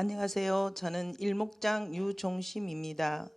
안녕하세요. 저는 일목장 유종심입니다.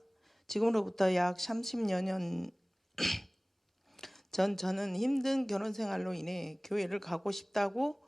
지금으로부터 약 30여 년 전 저는 힘든 결혼 생활로 인해 교회를 가고 싶다고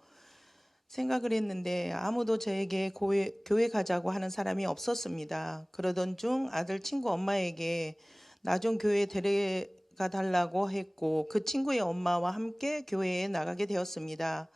생각을 했는데 아무도 저에게 교회, 교회 가자고 하는 사람이 없었습니다. 그러던 중 아들 친구 엄마에게 나 좀 교회 데려가 달라고 했고 그 친구의 엄마와 함께 교회에 나가게 되었습니다.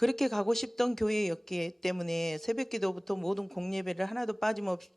그렇게 가고 싶던 교회였기 때문에 새벽 기도부터 모든 공예배를 하나도 빠짐없이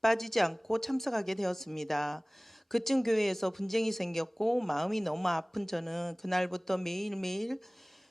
빠지지 않고 참석하게 되었습니다. 그쯤 교회에서 분쟁이 생겼고 마음이 너무 아픈 저는 그날부터 매일매일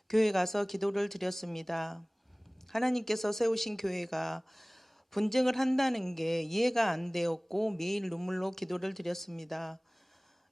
교회 가서 기도를 드렸습니다. 하나님께서 세우신 교회가 분쟁을 한다는 게 이해가 안 되었고 매일 눈물로 기도를 드렸습니다.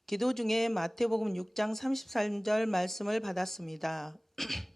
기도 중에 마태복음 6장 33절 말씀을 받았습니다.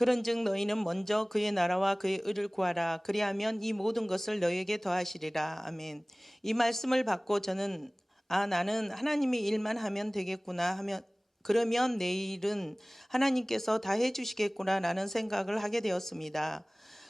그런즉 너희는 먼저 그의 나라와 그의 의를 구하라 그리하면 이 모든 것을 너희에게 더하시리라 아멘. 이 말씀을 받고 저는 아 나는 하나님의 일만 하면 되겠구나 하면 그러면 내일은 하나님께서 다 해주시겠구나 라는 생각을 하게 되었습니다.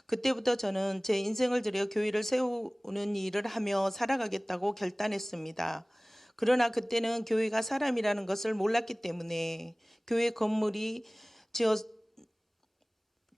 그때부터 저는 제 인생을 들여 교회를 세우는 일을 하며 살아가겠다고 결단했습니다. 그러나 그때는 교회가 사람이라는 것을 몰랐기 때문에 교회 건물이 지어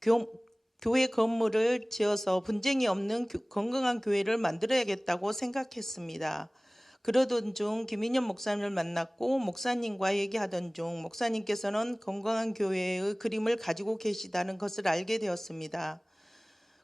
교, 교회 건물을 지어서 분쟁이 없는 교- 건강한 교회를 만들어야겠다고 생각했습니다. 그러던 중 김인현 목사님을 만났고 목사님과 얘기하던 중 목사님께서는 건강한 교회의 그림을 가지고 계시다는 것을 알게 되었습니다.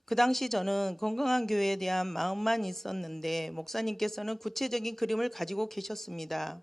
그 당시 저는 건강한 교회에 대한 마음만 있었는데 목사님께서는 구체적인 그림을 가지고 계셨습니다.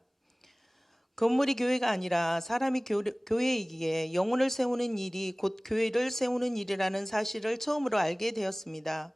건물이 교회가 아니라 사람이 교, 교회이기에 영혼을 세우는 일이 곧 교회를 세우는 일이라는 사실을 처음으로 알게 되었습니다.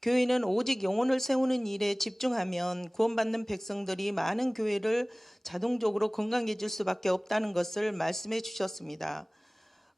교회는 오직 영혼을 세우는 일에 집중하면 구원받는 백성들이 많은 교회를 자동적으로 건강해질 수밖에 없다는 것을 말씀해 주셨습니다.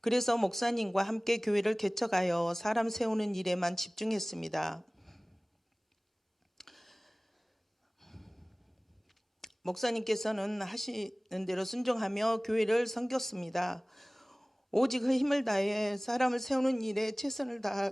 그래서 목사님과 함께 교회를 개척하여 사람 세우는 일에만 집중했습니다. 목사님께서는 하시는 대로 순종하며 교회를 섬겼습니다. 오직 그 힘을 다해 사람을 세우는 일에 최선을 다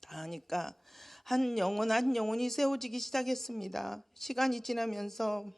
다하니까 한 영혼 한 영혼이 세워지기 시작했습니다. 시간이 지나면서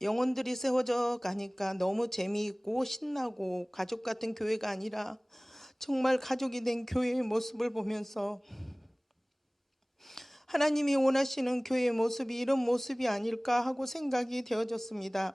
영혼들이 세워져 가니까 너무 재미있고 신나고 가족 같은 교회가 아니라 정말 가족이 된 교회의 모습을 보면서 하나님이 원하시는 교회의 모습이 이런 모습이 아닐까 하고 생각이 되어졌습니다.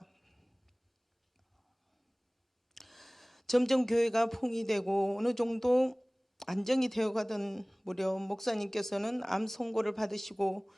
점점 교회가 풍이 되고 어느 정도 안정이 되어 가던 무렵 목사님께서는 암 선고를 받으시고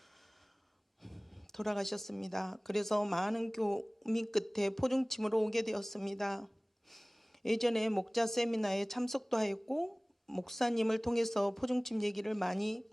돌아가셨습니다. 그래서 많은 고민 끝에 포중침으로 오게 되었습니다. 예전에 목자 세미나에 참석도 하였고 목사님을 통해서 포중침 얘기를 많이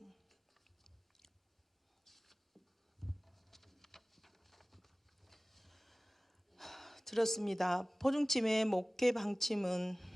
들었습니다. 포중침의 목회 방침은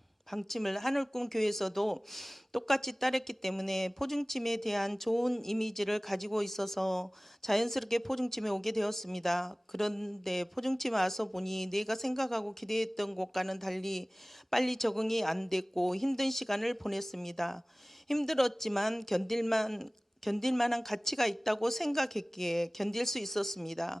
방침을 하늘꿈 교회에서도 똑같이 따랐기 때문에 포중침에 대한 좋은 이미지를 가지고 있어서 자연스럽게 포중침에 오게 되었습니다. 그런데 포중침에 와서 보니 내가 생각하고 기대했던 것과는 달리 빨리 적응이 안 됐고 힘든 시간을 보냈습니다. 힘들었지만 견딜만 견딜 만한 가치가 있다고 생각했기에 견딜 수 있었습니다.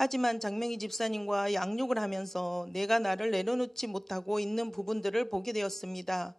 하지만 장명희 집사님과 양육을 하면서 내가 나를 내려놓지 못하고 있는 부분들을 보게 되었습니다.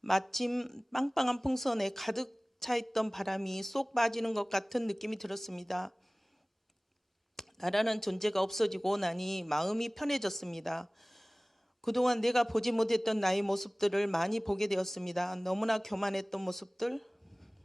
마침 빵빵한 풍선에 가득 차 있던 바람이 쏙 빠지는 것 같은 느낌이 들었습니다. 나라는 존재가 없어지고 나니 마음이 편해졌습니다. 그동안 내가 보지 못했던 나의 모습들을 많이 보게 되었습니다. 너무나 교만했던 모습들,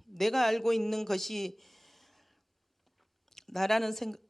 내가 알고 있는 것이 나라는 생각,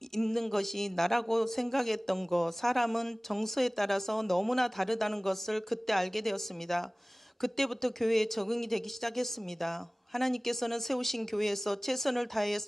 있는 것이 나라고 생각했던 것, 사람은 정서에 따라서 너무나 다르다는 것을 그때 알게 되었습니다. 그때부터 교회에 적응이 되기 시작했습니다. 하나님께서는 세우신 교회에서 최선을 다해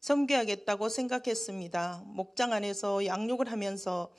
섬겨야겠다고 생각했습니다. 목장 안에서 양육을 하면서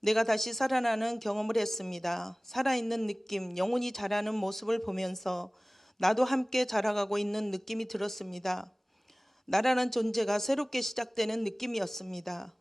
내가 다시 살아나는 경험을 했습니다. 살아있는 느낌, 영혼이 자라는 모습을 보면서 나도 함께 자라가고 있는 느낌이 들었습니다. 나라는 존재가 새롭게 시작되는 느낌이었습니다.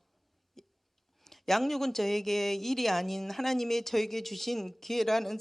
양육은 저에게 일이 아닌 하나님의 저에게 주신 기회라는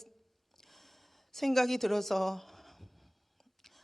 생각이 들어서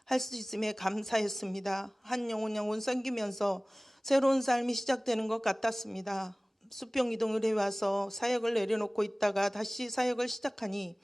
할 수 있음에 감사했습니다. 한 영혼 영혼 섬기면서 새로운 삶이 시작되는 것 같았습니다. 수평 이동을 해와서 사역을 내려놓고 있다가 다시 사역을 시작하니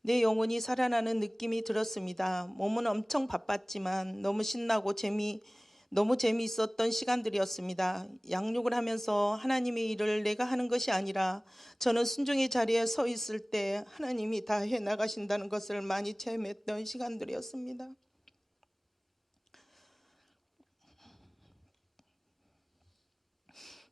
내 영혼이 살아나는 느낌이 들었습니다. 몸은 엄청 바빴지만 너무 신나고 재미 너무 재미있었던 시간들이었습니다. 양육을 하면서 하나님의 일을 내가 하는 것이 아니라 저는 순종의 자리에 서 있을 때 하나님이 다 해 나가신다는 것을 많이 체험했던 시간들이었습니다.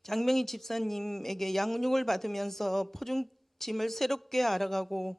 장명희 집사님에게 양육을 받으면서 포중짐을 새롭게 알아가고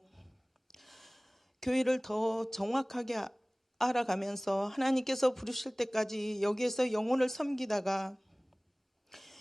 교회를 더 정확하게 아- 알아가면서 하나님께서 부르실 때까지 여기에서 영혼을 섬기다가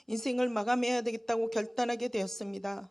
인생을 마감해야 되겠다고 결단하게 되었습니다.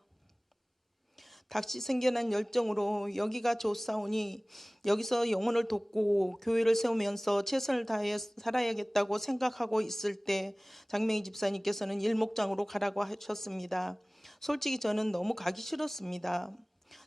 다시 생겨난 열정으로 여기가 좋사오니 여기서 영혼을 돕고 교회를 세우면서 최선을 다해 살아야겠다고 생각하고 있을 때 장명희 집사님께서는 일목장으로 가라고 하셨습니다. 솔직히 저는 너무 가기 싫었습니다.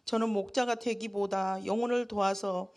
저는 목자가 되기보다 영혼을 도와서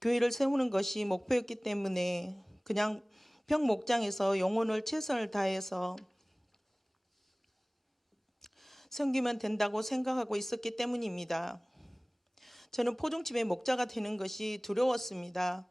교회를 세우는 것이 목표였기 때문에 그냥 평 목장에서 영혼을 최선을 다해서 섬기면 된다고 생각하고 있었기 때문입니다. 저는 포중집의 목자가 되는 것이 두려웠습니다.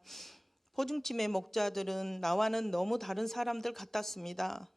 포중집의 목자들은 나와는 너무 다른 사람들 같았습니다.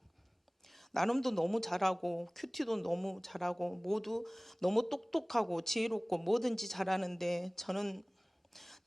나눔도 너무 잘하고 큐티도 너무 잘하고 모두 너무 똑똑하고 지혜롭고 뭐든지 잘하는데 저는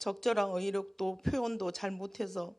적절한 어휘력도 표현도 잘 못해서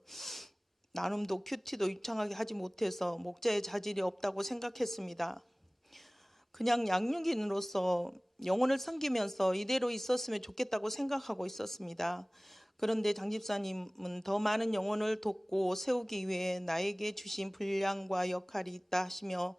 나눔도 큐티도 유창하게 하지 못해서 목자의 자질이 없다고 생각했습니다. 그냥 양육인으로서 영혼을 섬기면서 이대로 있었으면 좋겠다고 생각하고 있었습니다. 그런데 장 집사님은 더 많은 영혼을 돕고 세우기 위해 나에게 주신 분량과 역할이 있다 하시며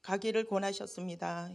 가기를 권하셨습니다.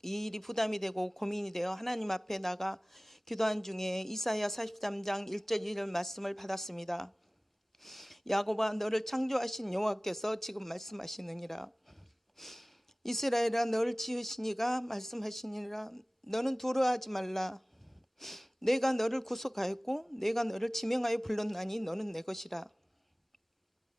이 일이 부담이 되고 고민이 되어 하나님 앞에 나가 기도한 중에 이사야 43장 1절 1절 말씀을 받았습니다. 야곱아 너를 창조하신 여호와께서 지금 말씀하시느니라. 이스라엘아 너를 지으시니가 말씀하시니라. 너는 두려워하지 말라. 내가 너를 구속하였고 내가 너를 지명하여 불렀나니 너는 내 것이라.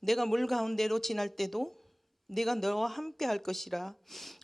내가 물 가운데로 지날 때도 내가 너와 함께 할 것이라.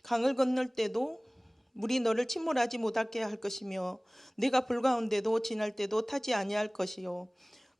강을 건널 때도 물이 너를 침몰하지 못하게 할 것이며 내가 불 가운데도 지날 때도 타지 아니할 것이요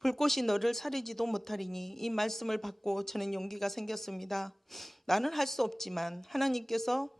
불꽃이 너를 사리지도 못하리니 이 말씀을 받고 저는 용기가 생겼습니다. 나는 할 수 없지만 하나님께서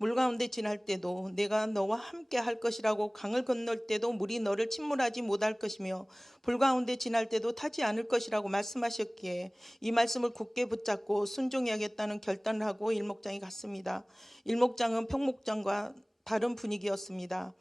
물 가운데 지날 때도 내가 너와 함께 할 것이라고 강을 건널 때도 물이 너를 침몰하지 못할 것이며 불 가운데 지날 때도 타지 않을 것이라고 말씀하셨기에 이 말씀을 굳게 붙잡고 순종해야겠다는 결단을 하고 일목장에 갔습니다. 일목장은 평목장과 다른 분위기였습니다.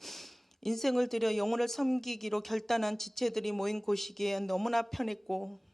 인생을 들여 영혼을 섬기기로 결단한 지체들이 모인 곳이기에 너무나 편했고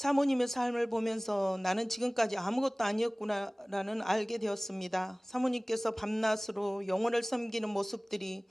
사모님의 삶을 보면서 나는 지금까지 아무것도 아니었구나라는 알게 되었습니다. 사모님께서 밤낮으로 영혼을 섬기는 모습들이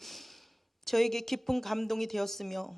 저에게 깊은 감동이 되었으며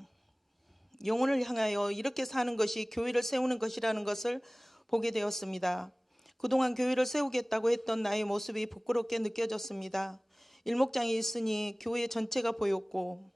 영혼을 향하여 이렇게 사는 것이 교회를 세우는 것이라는 것을 보게 되었습니다. 그동안 교회를 세우겠다고 했던 나의 모습이 부끄럽게 느껴졌습니다. 일목장에 있으니 교회 전체가 보였고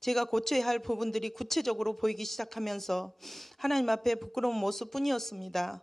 제가 고쳐야 할 부분들이 구체적으로 보이기 시작하면서 하나님 앞에 부끄러운 모습뿐이었습니다.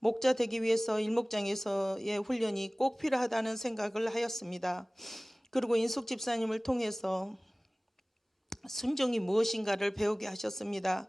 목자 되기 위해서 일목장에서의 훈련이 꼭 필요하다는 생각을 하였습니다. 그리고 인숙 집사님을 통해서 순종이 무엇인가를 배우게 하셨습니다.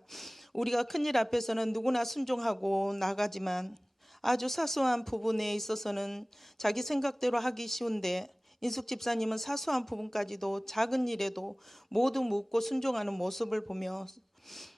우리가 큰일 앞에서는 누구나 순종하고 나가지만 아주 사소한 부분에 있어서는 자기 생각대로 하기 쉬운데 인숙 집사님은 사소한 부분까지도 작은 일에도 모두 묻고 순종하는 모습을 보며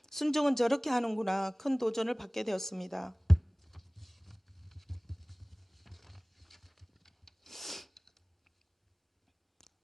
순종은 저렇게 하는구나 큰 도전을 받게 되었습니다.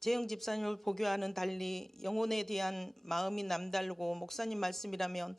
재영 집사님을 보교하는 달리 영혼에 대한 마음이 남다르고 목사님 말씀이라면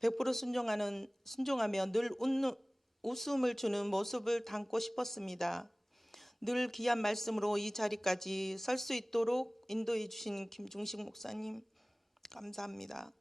100% 순종하는 순종하며 늘 웃는, 웃음을 주는 모습을 담고 싶었습니다. 늘 귀한 말씀으로 이 자리까지 설 수 있도록 인도해 주신 김중식 목사님 감사합니다.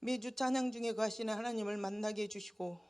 매주 찬양 중에 가시는 하나님을 만나게 해주시고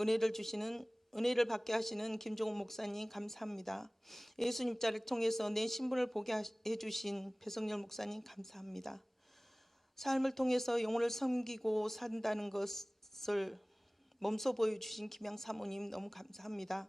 은혜를 주시는 은혜를 받게 하시는 김종훈 목사님 감사합니다. 예수님 자를 통해서 내 신분을 보게 하- 해주신 배성열 목사님 감사합니다. 삶을 통해서 영혼을 섬기고 산다는 것을 몸소 보여주신 김양 사모님 너무 감사합니다.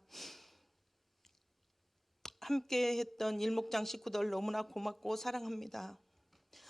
함께 했던 일목장 식구들 너무나 고맙고 사랑합니다.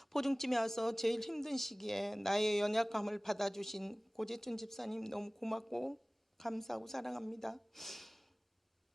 포중찜에 와서 제일 힘든 시기에 나의 연약함을 받아주신 고재춘 집사님 너무 고맙고 감사하고 사랑합니다.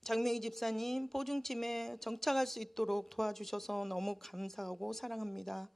장명희 집사님 포중찜에 정착할 수 있도록 도와주셔서 너무 감사하고 사랑합니다.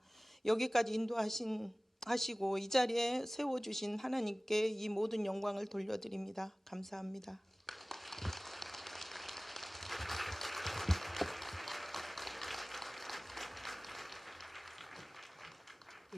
여기까지 인도하신 하시고 이 자리에 세워주신 하나님께 이 모든 영광을 돌려드립니다. 감사합니다.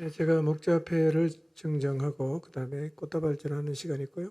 예, 제가 목자패를 증정하고 그 다음에 꽃다발 전하는 시간이 있고요.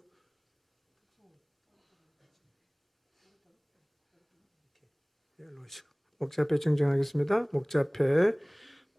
목자패 증정하겠습니다. 목자패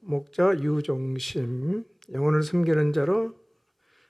목자 유종심 영혼을 섬기는 자로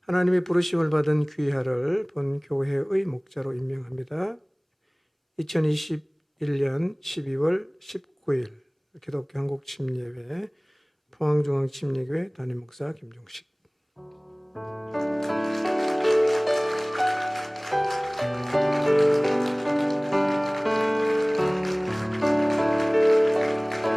하나님의 부르심을 받은 귀하를 본 교회의 목자로 임명합니다. 2021년 12월 19일 기독교 한국 침례회 포항중앙 침례교회 담임 목사 김종식.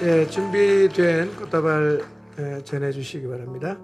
예, 준비된 꽃다발 예, 전해 주시기 바랍니다.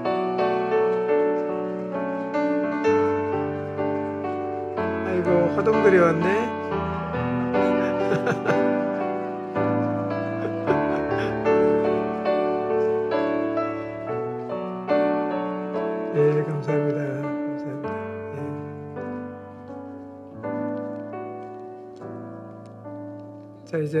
자 이제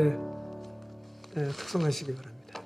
예, 특송하시기 바랍니다.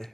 예.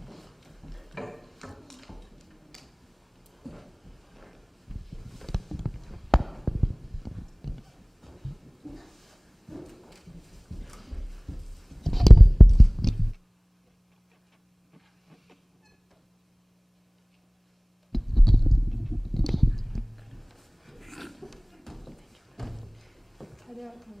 차려 경례